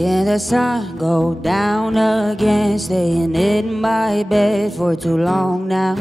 the sun go down again, staying in my bed for too long now.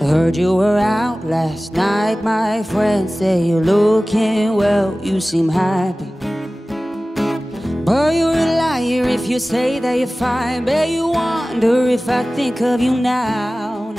I heard you were out last night, my friend say you're looking well, you seem happy. But you're a liar if you say that you're fine, bet you wonder if I think of you now.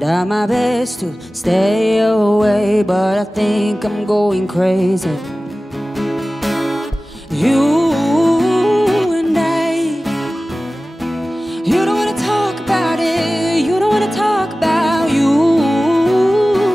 Done my best to stay away, but I think I'm going crazy. You and I, you don't wanna talk about it, you don't wanna talk about you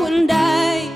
and I.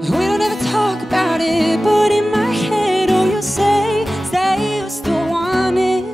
We don't ever talk about it, but in my head, oh, you say, say you still want it,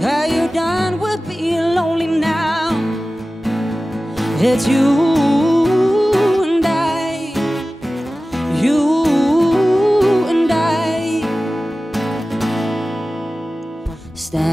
that you're done with being lonely now. It's you and I, you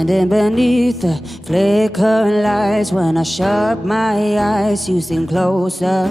standing beneath the flickering lights. When I shut my eyes, you seem closer.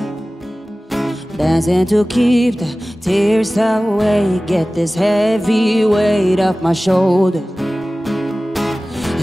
Dancing to keep the tears away. Get this heavy weight off my shoulders.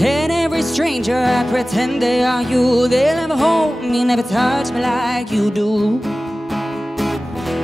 And every stranger I pretend they are you. They'll never hold me, never touch me like you do.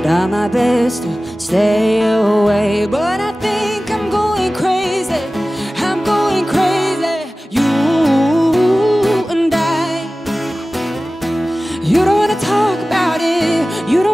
Done my best to stay away, but I think I'm going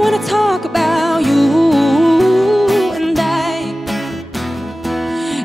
wanna talk about you and I.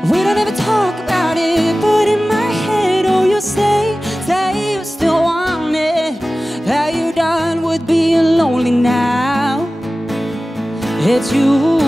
We don't ever talk about it, but in my head, oh, you say, say you still want it. That you're done with being lonely now. It's you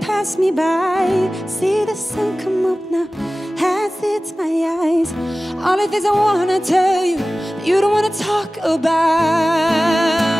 passed me by. See the sun come up now as it's my eyes. All the things I wanna tell you, that you don't wanna talk about.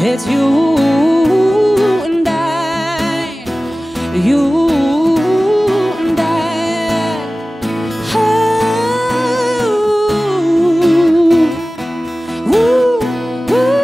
It's you and I, you and I. Oh, ooh, ooh,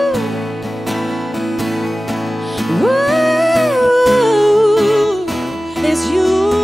ooh. It's you.